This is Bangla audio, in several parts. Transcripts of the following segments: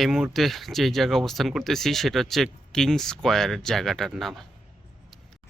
এই মুহূর্তে যে জায়গা অবস্থান করতেছি সেটা হচ্ছে কিং স্কোয়ার জায়গাটার নাম।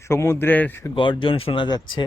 সমুদ্রের গর্জন শোনা যাচ্ছে।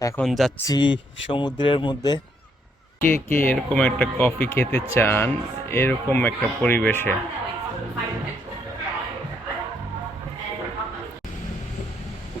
এখন যাচ্ছি সমুদ্রের মধ্যে। কে কে এরকম একটা কফি খেতে চান এরকম একটা পরিবেশে?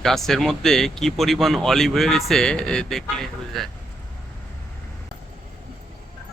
গাছের মধ্যে কি পরিমাণ অলিভ হয়েছে এ দেখলে বোঝা যায়।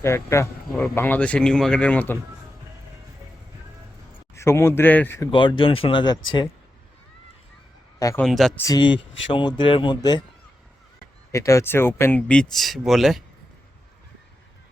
একটা বাংলাদেশের নিউ মার্কেটের মতন। সমুদ্রের গর্জন শোনা যাচ্ছে। এখন যাচ্ছি সমুদ্রের মধ্যে। এটা হচ্ছে ওপেন বিচ বলে।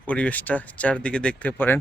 পরিবেশটা চারদিকে দেখতে পারেন।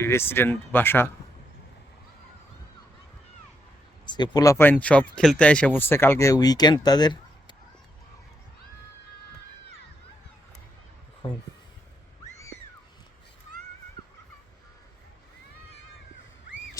রেসিডেন্ট বাসা। সে পোলাপাইন সব খেলতে এসে পড়ছে কালকে উইকেন্ড তাদের।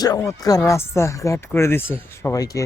চমৎকার রাস্তা ঘাট করে দিছে সবাইকে।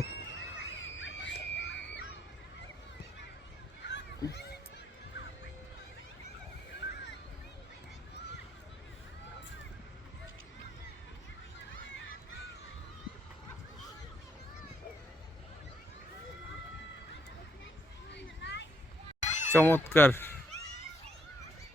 চমৎকার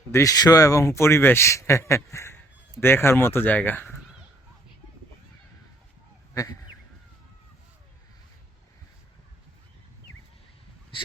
দৃশ্য এবং পরিবেশ দেখার মতো জায়গা।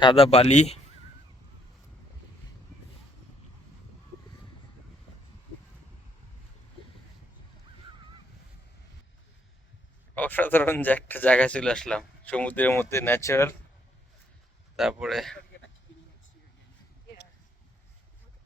সাদা বালি। অসাধারণ যে একটা জায়গায় চলে আসলাম সমুদ্রের মধ্যে ন্যাচারাল তারপরে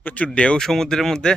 প্রচুর ঢেউ সমুদ্রের মধ্যে।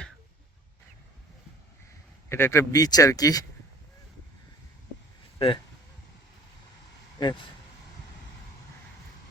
এটা একটা বিচ আর কি। এ, এ,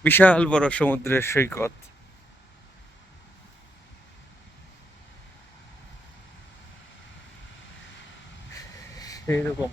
বিশাল বড় সমুদ্রের সৈকত। সেইরকম।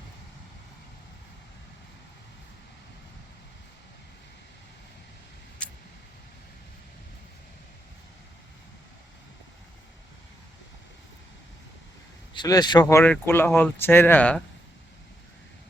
আসলে শহরের কোলাহল ছেড়া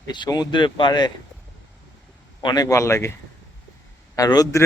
এই সমুদ্রের পাড়ে অনেক ভালো লাগে। আর রৌদ্র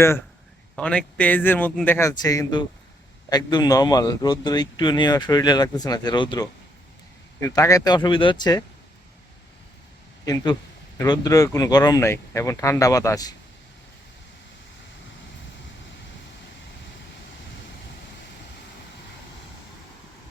অনেক তেজের মতন দেখা যাচ্ছে, কিন্তু একদম নর্মাল রৌদ্র একটু নিয়ে শরীরে লাগতেছে না যে রৌদ্র। কিন্তু তাকাইতে অসুবিধা হচ্ছে, কিন্তু রৌদ্র কোনো গরম নাই এবং ঠান্ডা বাতাস।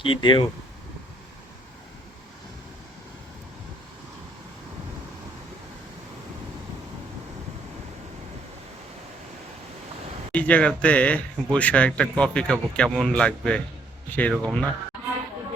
কি ঢেউ। এই জায়গাতে বসে একটা কফি খাব, কেমন লাগবে? সেই রকম না?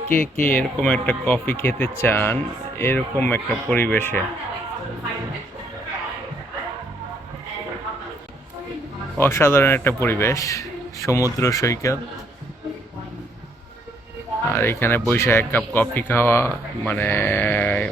কে কে এরকম একটা কফি খেতে চান, এরকম একটা পরিবেশে? অসাধারণ একটা পরিবেশ, সমুদ্র সৈকত। আর এখানে বসে এক কাপ কফি খাওয়া মানে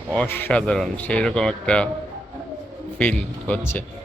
অসাধারণ সেই রকম একটা ফিল হচ্ছে।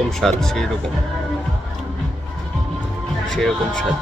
সেই রকম স্বাদ সেই রকম সেরকম স্বাদ।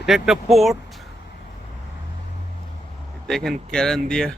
এটা একটা পোর্ট। দেখেন ক্যারান দিয়ে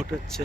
উঠাচ্ছে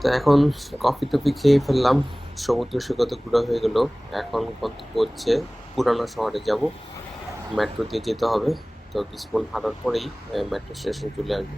তো এখন কফি টফি খেয়ে ফেললাম। সমুদ্র সৈকত ঘোরা হয়ে গেল। এখন গন্তব্য হচ্ছে পুরানো শহরে যাব। মেট্রো দিয়ে যেতে হবে। তো কিছুক্ষণ হাঁটার পরেই মেট্রো স্টেশন চলে আসবে।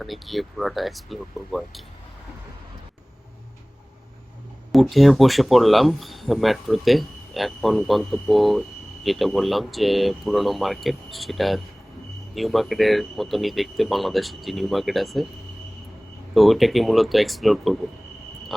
ওখানে গিয়ে পুরোটা এক্সপ্লোর করব আর কি। উঠে বসে পড়লাম মেট্রোতে। এখন গন্তব্য যেটা বললাম যে, পুরনো মার্কেট, সেটা নিউ মার্কেটের মতনই দেখতে বাংলাদেশের যে নিউ মার্কেট আছে। তো ওইটাকে মূলত এক্সপ্লোর করব।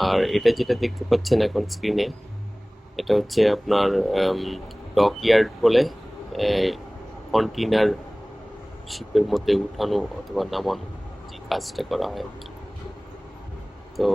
আর এটা যেটা দেখতে পাচ্ছেন এখন স্ক্রিনে এটা হচ্ছে আপনার ডক ইয়ার্ড বলে কন্টেনার শিপের মধ্যে উঠানো অথবা নামানো। যে কাজটা করা হয়। তো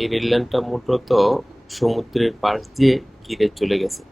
এই রেল লাইনটা মূলত সমুদ্রের পাশ দিয়ে ঘিরে চলে গেছে।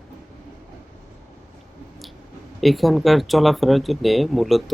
এখানকার চলাফেরার জন্য মূলত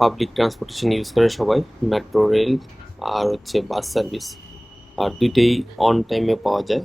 পাবলিক ট্রান্সপোর্টেশন ইউজ করে সবাই মেট্রো রেল আর হচ্ছে বাস সার্ভিস আর দুইটাই অন টাইমে পাওয়া যায়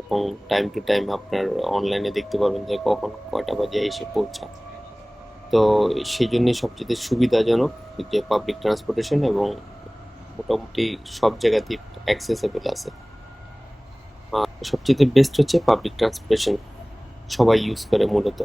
এবং টাইম টু টাইম আপনার অনলাইনে দেখতে পাবেন যে কখন কয়টা বাজে এসে পৌঁছায়। তো সেই জন্যে সবচেয়ে সুবিধাজনক যে পাবলিক ট্রান্সপোর্টেশন এবং মোটামুটি সব জায়গাতেই অ্যাক্সেসেবল আছে। সবচেয়ে বেস্ট হচ্ছে পাবলিক ট্রান্সপোর্টেশন সবাই ইউজ করে মূলত।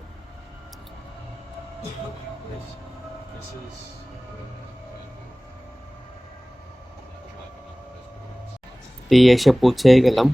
এই এসে পৌঁছে গেলাম,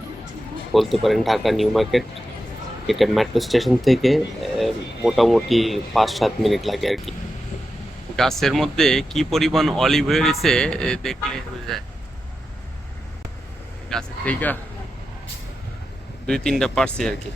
বলতে পারেন ঢাকা নিউ মার্কেট। এটা মেট্রো স্টেশন থেকে মোটামুটি পাঁচ সাত মিনিট লাগে আর কি। গাছের মধ্যে কি পরিমাণ অলিভ হয়ে রয়েছে দেখলে বোঝা যায়। গাছের থেকে দুই তিনটা পারছি আর কি।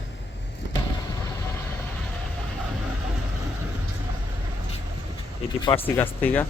এটি পারছি গাছ থেকে।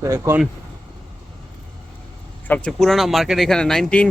তো এখন সবচেয়ে পুরানো মার্কেট এখানে নাইনটিন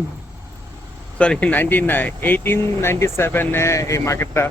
সরি নাইনটিন না এইটিন নাইনটি সেভেনে এই মার্কেটটা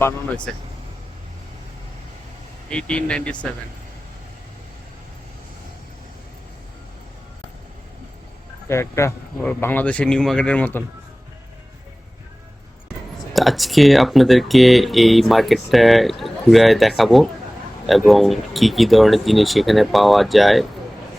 বানানো হয়েছে। এইটিন নাইনটি সেভেন একটা বাংলাদেশের নিউ মার্কেটের মতন। আজকে আপনাদেরকে এই মার্কেটটা ঘুরে দেখাবো এবং কি কি ধরনের জিনিস এখানে পাওয়া যায়।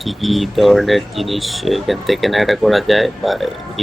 কি কি ধরনের জিনিস এখান থেকে কেনাকাটা করা যায় বা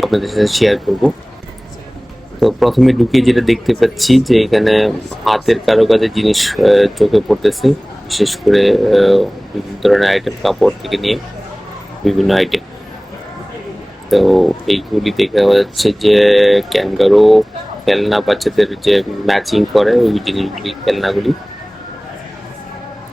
আপনাদের সাথে শেয়ার করব। তো প্রথমে ঢুকে যেটা দেখতে পাচ্ছি যে এখানে হাতের কারও কারুকাজের জিনিস চোখে পড়তেছে। বিশেষ করে বিভিন্ন ধরনের আইটেম কাপড় থেকে নিয়ে বিভিন্ন আইটেম তো এইগুলি দেখা যাচ্ছে যে ক্যাঙ্গারো, খেলনা বাচ্চাদের যে ম্যাচিং করে ওই জিনিসগুলি, খেলনাগুলি।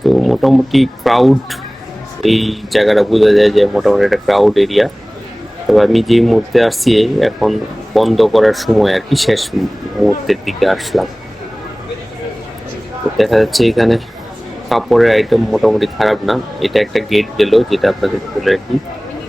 তো মোটামুটি ক্রাউড এই জায়গাটা বোঝা যায় যে মোটামুটি একটা ক্রাউড এরিয়া তবে আমি যে মুহূর্তে আসছি, এখন বন্ধ করার সময় আর কি, শেষ মুহূর্তের দিকে আসলাম। দেখা যাচ্ছে এখানে কাপড়ের আইটেম মোটামুটি খারাপ না। এটা একটা গেট গেল, যেটা আপনাদের বলে রাখি।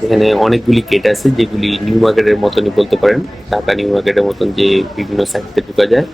এখানে অনেকগুলি গেট আছে, যেগুলি নিউ মার্কেটের মতনই বলতে পারেন। ঢাকা নিউ মার্কেটের মতন যে বিভিন্ন সাইডে ঢুকা যায়।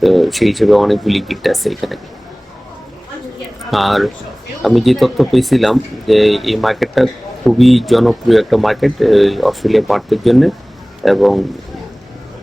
তো সেই হিসেবে অনেকগুলি গেট আছে এখানে। আর আমি যে তথ্য পেয়েছিলাম যে এই মার্কেটটা খুবই জনপ্রিয় একটা মার্কেট অস্ট্রেলিয়া পার্টের জন্য এবং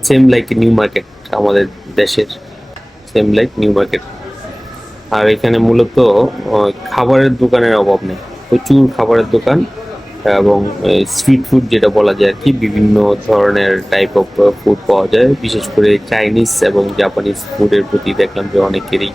সেম লাইক নিউ মার্কেট আমাদের দেশের সেম লাইক নিউ মার্কেট আর এখানে মূলত খাবারের দোকানের অভাব নেই, প্রচুর খাবারের দোকান এবং স্ট্রিট ফুড যেটা বলা যায় আর কি, বিভিন্ন ধরনের টাইপ অফ ফুড পাওয়া যায়। বিশেষ করে চাইনিজ এবং জাপানিজ ফুডের প্রতি দেখলাম যে অনেকেরই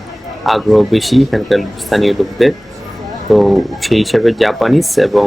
আগ্রহ বেশি এখানকার স্থানীয় লোকদের। তো সেই হিসাবে জাপানিজ এবং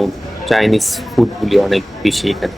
চাইনিজ ফুডগুলি অনেক বেশি এখানে।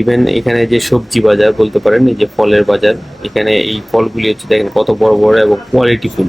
ইভেন এখানে যে সবজি বাজার বলতে পারেন, এই যে ফলের বাজার, এখানে এই ফলগুলি হচ্ছে দেখেন কত বড় বড় এবং কোয়ালিটি ফুল।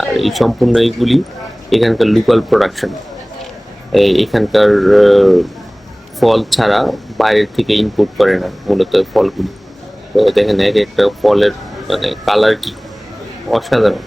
আর এই সম্পূর্ণ এইগুলি এখানকার লোকাল প্রোডাকশন এখানকার ফল ছাড়া বাইরের থেকে ইনপুট করে না মূলত ফলগুলি। তো দেখেন এক একটা ফলের মানে কালার কি? অসাধারণ।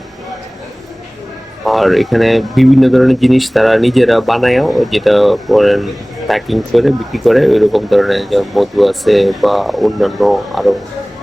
আর এখানে বিভিন্ন ধরনের জিনিস তারা নিজেরা বানায়ও, যেটা করেন প্যাকিং করে, বিক্রি করে ওই রকম ধরনের যেমন মধু আছে বা অন্যান্য আরও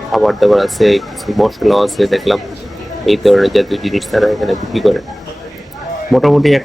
খাবার দাবার আছে, কিছু মশলাও আছে, দেখলাম এই ধরনের জাতীয় জিনিস তারা এখানে বিক্রি করে। মোটামুটি এক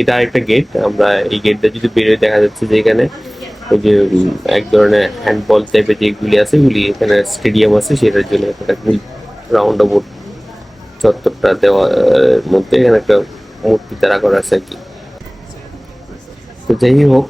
এটা একটা গেট আমরা এই গেটটা যদি বেরোয় দেখা যাচ্ছে যে এখানে ওই যে এক ধরনের হ্যান্ডবল টাইপের যেগুলি আছে, গুলি এখানে স্টেডিয়াম আছে, সেটার জন্য একটা গুলি রাউন্ড অ্যাবাউট চত্বরটা দেওয়া মধ্যে এখানে একটা মূর্তি তারা করা আছে আর কি। তো যাই হোক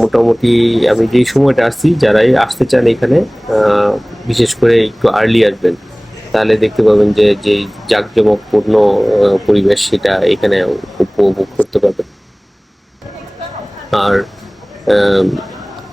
মোটামুটি আমি যেই সময়টা আসছি, যারাই আসতে চান এখানে বিশেষ করে একটু আর্লি আসবেন, তাহলে দেখতে পাবেন যে যে জাঁকজমকপূর্ণ পরিবেশ সেটা এখানে উপভোগ করতে পারবেন। আর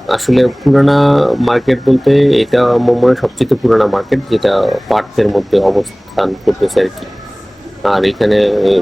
আসলে পুরানা মার্কেট বলতে এটা আমার মনে সবচেয়ে পুরানা মার্কেট যেটা পার্থের মধ্যে অবস্থান করতেছে আর কি। আর এখানে,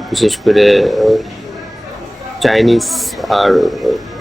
বিশেষ করে চাইনিজ আর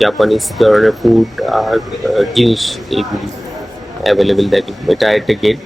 জাপানিজ ধরনের ফুড আর, জিনিস এইগুলি অ্যাভেলেবেল দেখি এটা একটা গেট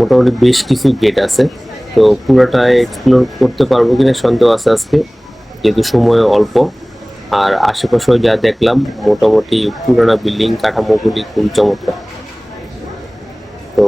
মোটামুটি বেশ কিছু গেট আছে। তো পুরোটা এক্সপ্লোর করতে পারব কিনা সন্দেহ আছে আজকে। যেহেতু সময় অল্প। আর আশেপাশেও যা দেখলাম, মোটামুটি পুরানা বিল্ডিং কাঠামোগুলি খুব চমৎকার। তো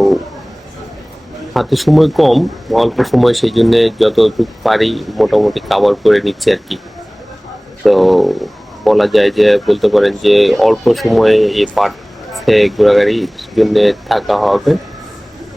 হাতে সময় কম, অল্প সময় সেই জন্য যতটুকু পারি মোটামুটি কাভার করে নিচ্ছে আর কি। তো বলা যায় যে, বলতে পারেন যে অল্প সময়ে এই পার্থে ঘোরাঘুরির জন্য থাকা হবে।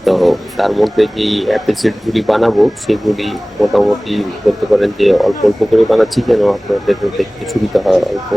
তো তার মধ্যে যে অ্যাপিসিডগুলি বানাবো, সেগুলি মোটামুটি বলতে পারেন যে অল্প অল্প করে বানাচ্ছি যেন আপনাদের দেখতে সুবিধা হয় অল্প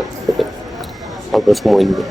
অল্প সময় নিয়ে।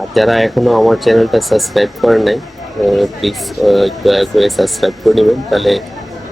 আর যারা এখনও আমার চ্যানেলটা সাবস্ক্রাইব করে নাই প্লিজ দয়া করে সাবস্ক্রাইব করে নেবেন। তাহলে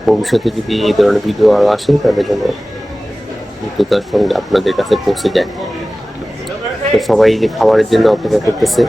ভবিষ্যতে যদি এই ধরনের ভিডিও আরও আসে, তাহলে যেন দ্রুততার সঙ্গে আপনাদের কাছে পৌঁছে যায়। তো সবাই যে খাবারের জন্য অপেক্ষা করতেছে,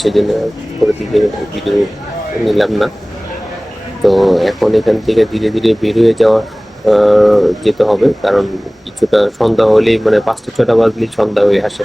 সেজন্য করে দিকে ভিডিও নিলাম না। এখন এখান থেকে ধীরে ধীরে বের হয়ে যাওয়া যেতে হবে। কারণ কিছুটা সন্ধ্যা হলেই মানে পাঁচটা, ছটা বাজলেই সন্ধ্যা হয়ে আসে।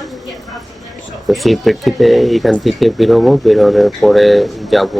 তো সেই প্রেক্ষিতে এখান থেকে বেরোবো। বেরোনোর পরে যাব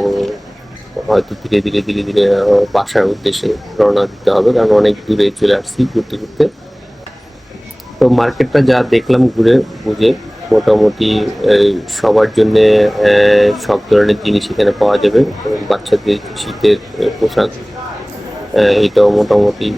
হয়তো ধীরে ধীরে ধীরে ধীরে বাসার উদ্দেশ্যে রওনা দিতে হবে। কারণ অনেক দূরে চলে আসছি ঘুরতে ঘুরতে। তো মার্কেটটা যা দেখলাম ঘুরে বুঝে মোটামুটি সবার জন্য সব ধরনের জিনিস এখানে পাওয়া যাবে। বাচ্চাদের শীতের পোশাক এটাও মোটামুটি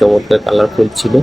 চমৎকার কালারফুল ছিল।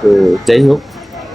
তো যাই হোক,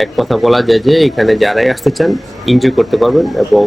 এক কথা বলা যায় যে, এখানে যারাই আসতে চান এনজয় করতে পারবেন এবং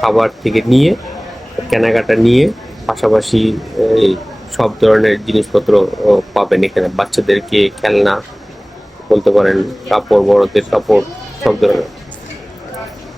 খাবার থেকে নিয়ে, কেনাকাটা নিয়ে, পাশাপাশি সব ধরনের জিনিসপত্র পাবেন এখানে। বাচ্চাদেরকে খেলনা বলতে পারেন, কাপড়, বড়দের কাপড়, সব ধরনের।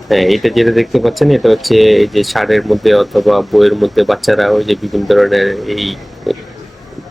হ্যাঁ এটা যেটা দেখতে পাচ্ছেন, এটা হচ্ছে এই যে সারের মধ্যে অথবা বইয়ের মধ্যে বাচ্চারা ওই যে বিভিন্ন ধরনের এই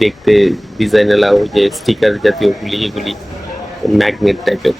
দেখতে ডিজাইনেলা ওই যে স্টিকার জাতীয় গুলি, এগুলি ম্যাগনেট টাইপের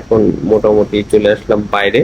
এখন মোটামুটি চলে আসলাম বাইরে।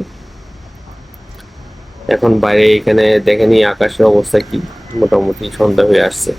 এখন বাইরে এখানে দেখেনি আকাশের অবস্থা কি? মোটামুটি সন্ধ্যা হয়ে আসছে।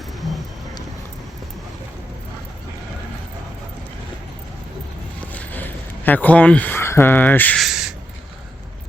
এখন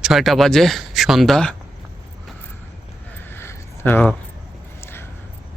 ছয়টা বাজে, সন্ধ্যা।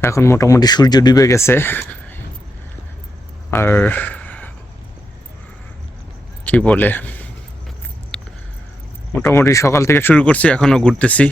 এখন মোটামুটি সূর্য ডুবে গেছে। আর কি বলে? মোটামুটি সকাল থেকে শুরু করছি, এখনও ঘুরতেছি।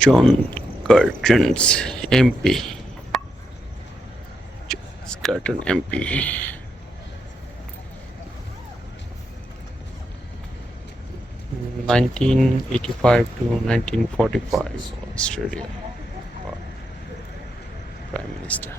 John cartons MP. got MP. Nineteen eighty five to nineteen forty five, Australia Prime Minister.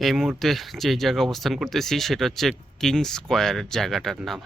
এই মুহূর্তে যে জায়গা অবস্থান করতেছি সেটা হচ্ছে কিং স্কোয়ার জায়গাটার নাম।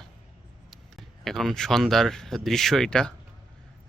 এখন সন্ধ্যার দৃশ্য এটা।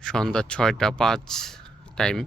সন্ধ্যা ছয়টা পাঁচ টাইম।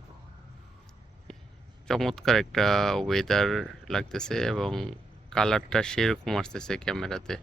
চমৎকার একটা ওয়েদার লাগতেছে এবং কালারটা সেরকম আসতেছে ক্যামেরাতে।